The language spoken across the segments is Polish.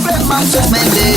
problem, mam momenty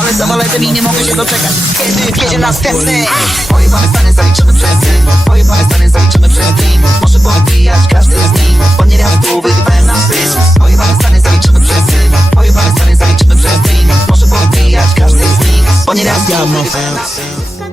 Ale zawalę i nie mogę się doczekać Kiedy wjedzie następny Pojebane stany zaliczymy przez tym Pojebane stany zaliczymy przez tym Może poobijać każdy z nich Bo nieraz tu wyrywałem na styl Pojebane stany zaliczymy przez tym Pojebane stany zaliczymy przez tym Może poobijać każdy z nich Bo nieraz tu wyrywałem na styl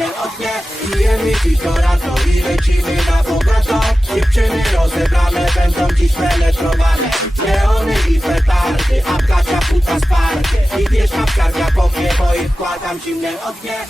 zimne ognie Pijemy do rano i lecimy na bogato Dziewczyny rozebrane będą dziś penetrowane Neony i petardy, a bracia puta sparty I wiesz kapciarnia po mnie, bo i wkładam zimne ognie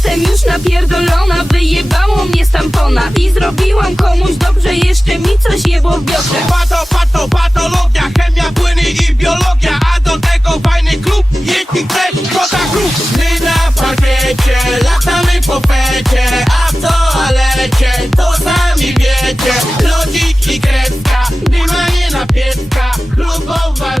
Jestem już napierdolona, wyjebało mnie stampona I zrobiłam komuś dobrze, jeszcze mi coś jebło w biodrze Pato, pato, patologia, chemia, płyny i biologia A do tego fajny klub, jeśli chcesz, to tak klub. My na parkiecie, latamy po fecie A w toalecie, to sami wiecie. Lodzik i kreska, dymanie na pieska Klubowa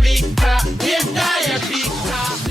wiksa, wjeżdżaje pizza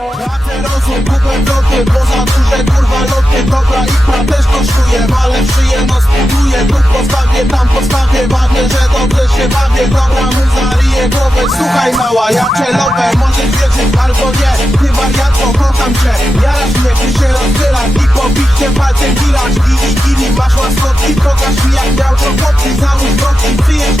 Tracę rozum, kupę wroty, bo za duże kurwa loty Dobra ikra też kosztuje, ale w szyję no spiduję Tu postawię, tam postawię, ważne, że dobrze się bawię. Dobra mu zariję głowę, słuchaj mała, ja celowe Możesz wierzyć albo nie, ty wariatko, kocham cię. Jarasz mnie, ty się rozdzielasz. I po bicie palcem gilasz Gili, gili, masz łaskotki, pokaż mi jak miał to kopki Załóż kroki, przyjedź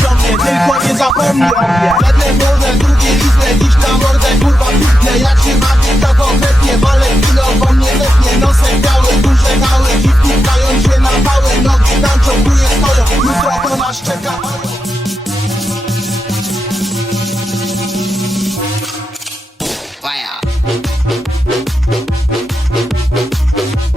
mnie, tylko nie zapomnij mnie Jedne może, drugie liznę, dziś na mordę kurwa piknę Jak się bawię, tak okretnie, walę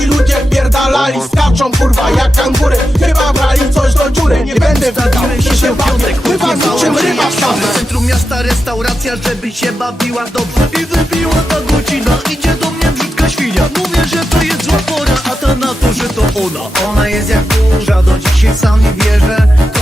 ci ludzie pierdalali, skaczą kurwa jak kangury. Chyba brali coś do dziury, nie będę wdał Że się bawię, chyba niczym ryba W centrum miasta restauracja, żeby się bawiła dobrze. I wybiła ta godzina, idzie do mnie brzydka świnia. Mówię, że to jest zła pora, a ta na to, że to ona. Ona jest jak burza, do dzisiaj sam nie wierzę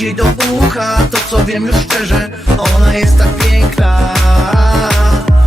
Jej do ucha, to co wiem już szczerze Ona jest tak piękna,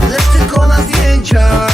lecz tylko na zdjęciach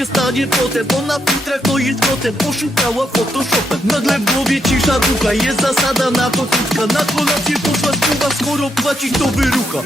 się stanie potem. Bo na filtrach to jest potem Poszukała photoshopem. Nagle w głowie cisza ducha Jest zasada na to krótka. Na kolację poszła spływa Skoro płacić to wyrucha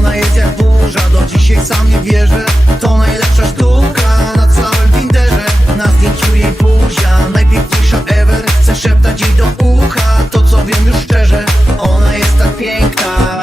ona jest jak burza, do dzisiaj sam nie wierzę. To najlepsza sztuka na całym Tinderze. Na zdjęciu jej buzia, najpiękniejsza ever. Chcę szeptać jej do ucha, to co wiem już szczerze. Ona jest tak piękna,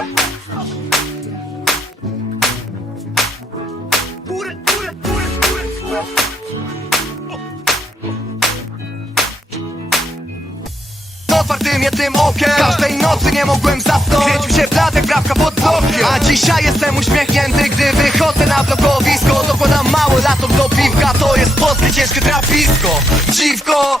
otwartym jednym okiem. Każdej nocy nie mogłem zasnąć. Kręcił się platek, brawka pod blokiem. A dzisiaj jestem uśmiechnięty Gdy wychodzę na blokowisko. Dokładam mało latom do piwka. To jest polskie ciężkie trafisko. Dziwko.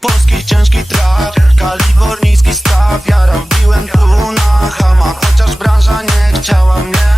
Polski ciężki trap, kalifornijski staw. Ja robiłem tu na hama Chociaż branża nie chciała mnie.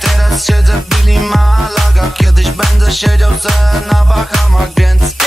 Teraz siedzę w Billy Malaga. Kiedyś będę siedział se na Bahamach Więc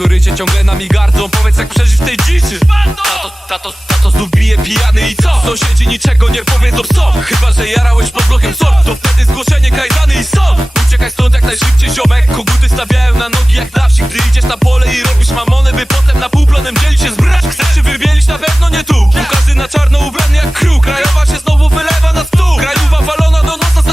korycie ciągle nami gardzą. Powiedz jak przeżyć w tej dziczy Tato, tato, tato znów bije pijany i co? Sąsiedzi niczego nie powiedzą co? Chyba, że jarałeś pod blokiem sort. To wtedy zgłoszenie kajdany i stąd. Uciekaj stąd jak najszybciej ziomek. Koguty stawiają na nogi jak na wsi Gdy idziesz na pole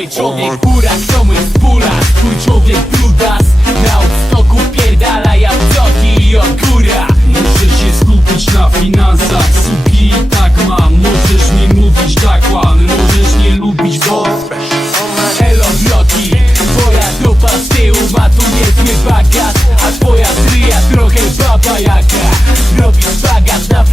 i człowiek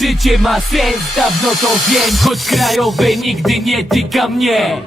Życie ma sens, dawno to wiem Choć krajowe nigdy nie tyka mnie.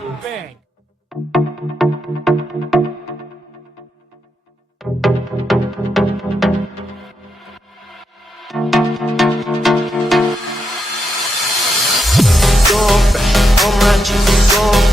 My Jesus,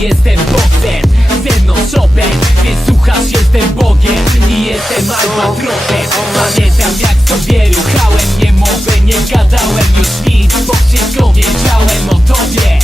jestem boksem Ze mną Chopin, więc słuchasz, jestem Bogiem I jestem albatrosem Pamiętam jak sobie ruchałem Nie mówię, nie gadałem już nic Bo wszystko wiedziałem o tobie.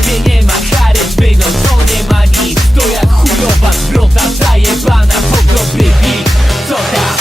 Gdzie nie ma charyzmy, no to nie ma nic. To jak chujowa zwrota zajebana po dobry beat Co tam?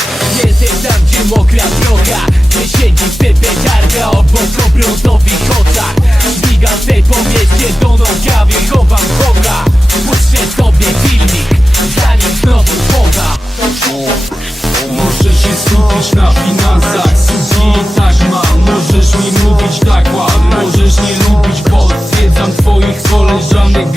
Jestem tam, gdzie mokra droga Gdzie siedzi w petarga obok o brązowych oczach. Śmigam Rozrezam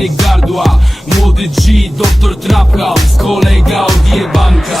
koleżanek gardła. Młody G, doktor Trap House Kolega od jebanka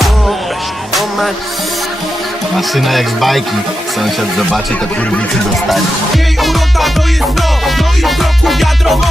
Maszyna jak z bajki. Sąsiad zobaczy, to kurwicy dostanie Jej urota to jest no, no i w roku wiadromo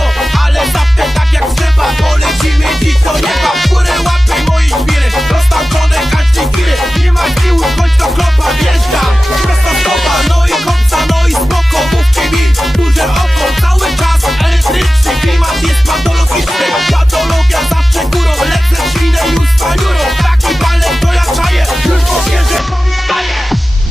Ale zawsze tak jak strefa, polecimy dziś do nieba W górę łapy moje świry, roztaczone każdej chwili Nie ma sił, chodź do klopa, wjeżdża. Prosto stopa, no i kopca, no i spoko. Mówcie mi, duże oko, cały czas elektryczny. Klimat jest patologiczny,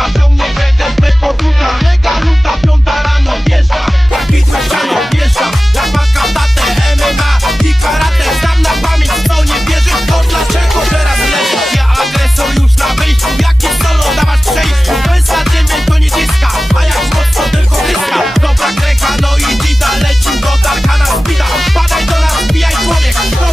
będzie bruta, pełnie będę mego druta Mega luta, piąta rano wjeżdża bitwę ścianą wjeżdża Jak walka w tatę, MMA i karate. Znam na pamięć, co nie wierzysz, to dlaczego teraz leżysz Ja agresor już na wyjściu, jakie solo dawać przejściu Bez zadymy to nie dyska, a jak mocno tylko dyska Dobra kreka, no i dzida, leci do Darkana Spida Padaj do nas, bijaj człowiek, kto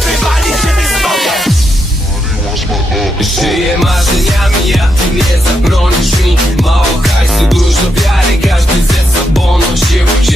wywali z sobie Żyję marzeniami, a ty nie zabronisz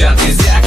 Świat jest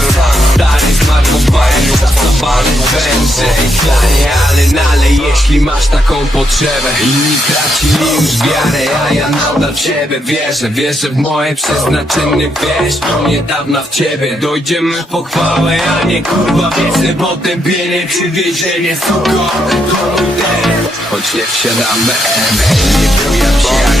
potrzebę. Inni tracili już wiarę A ja nadal w siebie wierzę. Wierzę w moje przeznaczenie Wiesz, do niedawna w ciebie. Dojdziemy po chwałę, a nie kurwa wieczne potępienie Przywiezienie suko do mój teren. Choć nie wsiadamy M Nie bujam się jak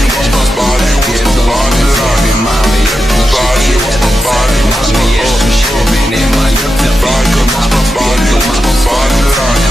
Pierdolone sobie Mamy jedno życie, jeden cel Mamy jeszcze siebie, nie ma nic za wilko Nawet pierdol mam swoją stronę,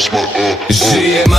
wiesz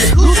Look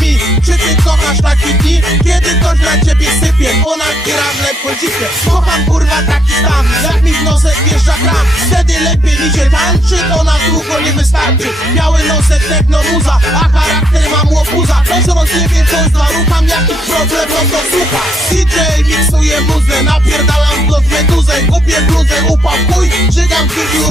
mi, czy ty kochasz takie dni Kiedy ktoś dla ciebie sypie, ponad kierawne pociskie Kocham kurwa taki stan, jak mi w nosek wjeżdża kram Wtedy lepiej mi się tańczy, to na długo nie wystarczy. Biały nosek, techno muza, a charakter mam łobuza. Kozros nie wiem co dla rucham, jakiś problem, no to słucha. DJ miksuje muzę, napierdalam w los meduzę. Kupię bluzę, upał chuj, żygam w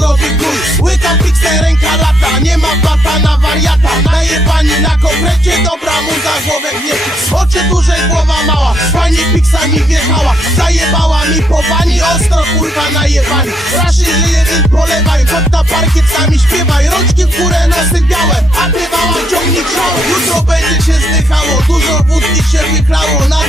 robi krój Łykam piksel, ręka lata, nie ma bata na wariata. Najebani na konkrecie, dobra muza, głowę gnieści Oczy duże, głowa mała, fajnie piksa mi wjechała. Zajebała mi po bani, ostro kurwa najebani. Raszy żyje, więc polewaj, pod na parkiet sami śpiewaj. Rączki w górę, nosy białe, a bywała ciągnik żało Jutro będzie się zdychało, dużo wódki się wychlało. Na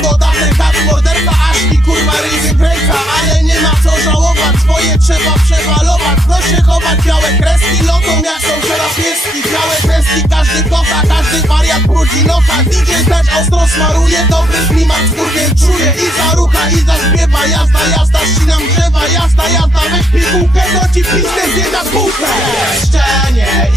dodatek kat morderca, aż mi kurwa ryj wykręca Ale nie ma co żałować, swoje trzeba przewalować się białe kreski, lotą jak są żelapieski Białe kreski, każdy kocha, każdy wariat brudzi nocha DJ też ostro smaruje. Dobry klimat skurwiel czuje. I zarucha i zaśpiewa Jazda, jazda, ścinam drzewa. Jazda, jazda, weź pigułkę. To ci pistę zje na półkę Jeszcze nie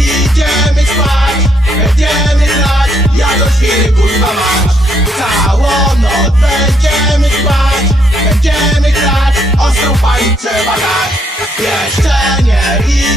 idziemy spać. Będziemy grać. Ja do świry kurwa mać Całą noc będziemy spać. Będziemy grać. Ostrą palić trzeba dać. Jeszcze nie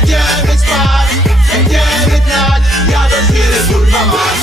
idziemy spać Będziemy grać Ja do świry kurwa mać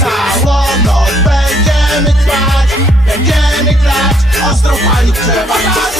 Całą noc będziemy spać Będziemy grać Ostrą palić trzeba dać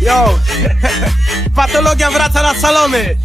Yo! Patologia wraca na salony!